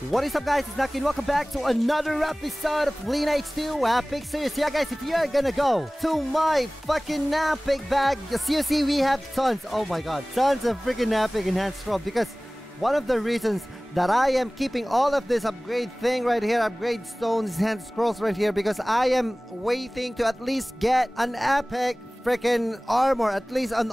What is up guys, it's Naoki welcome back to another episode of Lineage 2 Epic Series. Yeah guys, if you're gonna go to my fucking Epic bag, see we have tons, oh my god, tons of freaking Epic Enhanced Scroll because one of the reasons that I am keeping all of this upgrade thing right here, upgrade stones, enhanced scrolls right here because I am waiting to at least get an epic freaking armor, at least an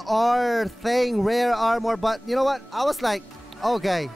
R thing, rare armor. But you know what? I was like, okay,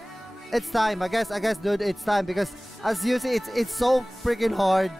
it's time. I guess, I guess, dude, it's time because as you see, it's it's so freaking hard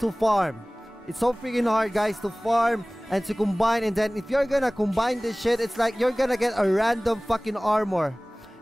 to farm. It's so freaking hard, guys, to farm and to combine. And then if you're gonna combine this shit, it's like you're gonna get a random fucking armor.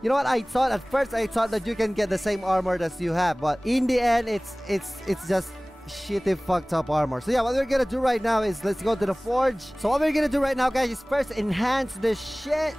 You know what I thought at first I thought that you can get the same armor as you have but in the end it's it's it's just shitty fucked up armor so yeah what we're gonna do right now is let's go to the forge so what we're gonna do right now guys is first enhance this shit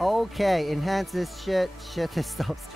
okay enhance this shit. Shit this stuff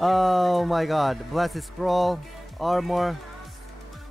oh my god. Blessed scroll. Armor.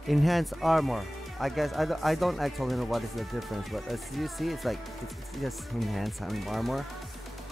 Enhance armor. I guess I don't, I don't actually know what is the difference but as you see it's like it's, it's just enhance armor.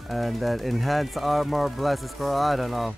And then enhance armor blessed scroll i don't know.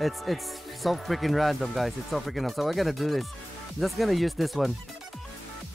It's it's so freaking random guys. It's so freaking random. so we're gonna do this. I'm just gonna use this one.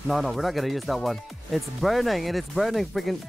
No no we're not gonna use that one. It's burning and it's burning freaking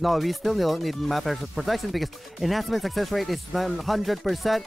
no we still need map protection because enhancement success rate is 900 percent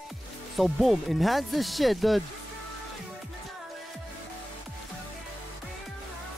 so boom enhance this shit dude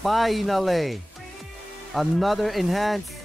finally another enhance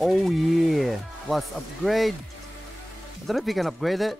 Oh yeah. Plus upgrade. I don't know if we can upgrade it.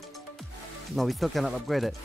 No, we still cannot upgrade it.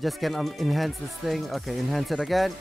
Just can um, enhance this thing. Okay, enhance it again.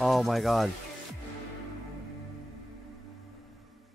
Oh my god.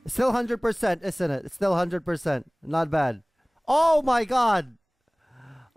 Still 100%, isn't it? It's still 100%. Not bad. Oh my god!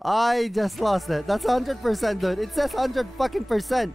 I just lost it. That's 100% dude. It says 100 fucking percent.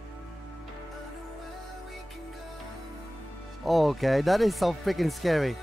Okay, that is so freaking scary.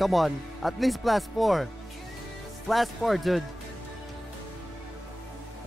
Come on. At least plus 4. Plus 4, dude.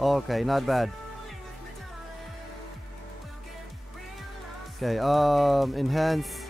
Okay, not bad. Okay, um, enhance.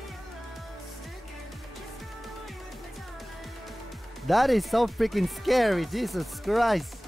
That is so freaking scary. Jesus Christ.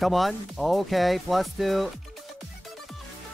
Come on. Okay, plus two.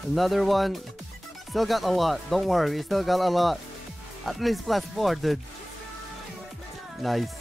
Another one. Still got a lot. Don't worry, we still got a lot. At least plus four, dude. Nice.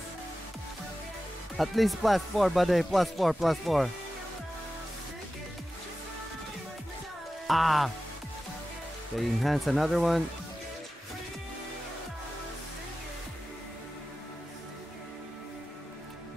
At least plus four, buddy. Plus four, plus four. Ah! They enhance another one.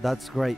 That's great.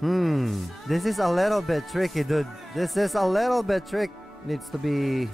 Hmm, this is a little bit tricky, dude. This is a little bit trick. Needs to be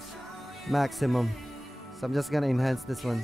maximum. So I'm just gonna enhance this one.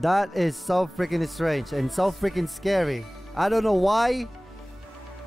That is so freaking strange and so freaking scary. I don't know why.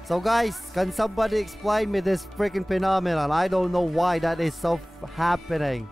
So guys, can somebody explain me this freaking phenomenon? I don't know why that is so happening.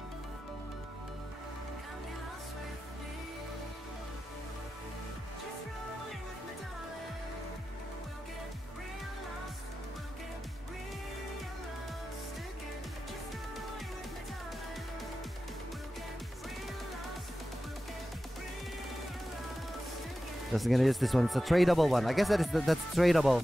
Just gonna use this one. It's a tradable one. I guess that is the, that's tradable.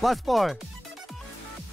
Plus four.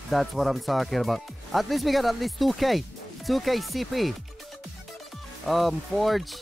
That's what I'm talking about. At least we got at least 2k. 2k CP. Um, Forge.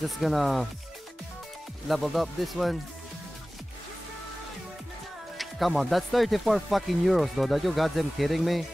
Just gonna leveled up this one. Come on, that's 34 fucking euros though. Are you goddamn kidding me?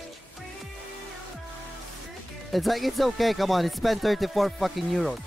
It's like, it's okay, come on. It's spent 34 fucking euros.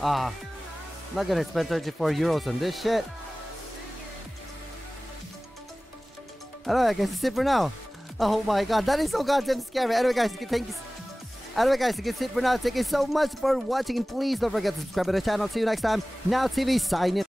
Ah, I'm not gonna spend 34 euros on this shit. Alright, I guess it's it for now. Oh my god, that is so goddamn scary. Anyway, guys, thank you. Anyway, guys, that's it for now. Thank you so much for watching, please don't forget to subscribe to the channel. See you next time. NAO TV signing.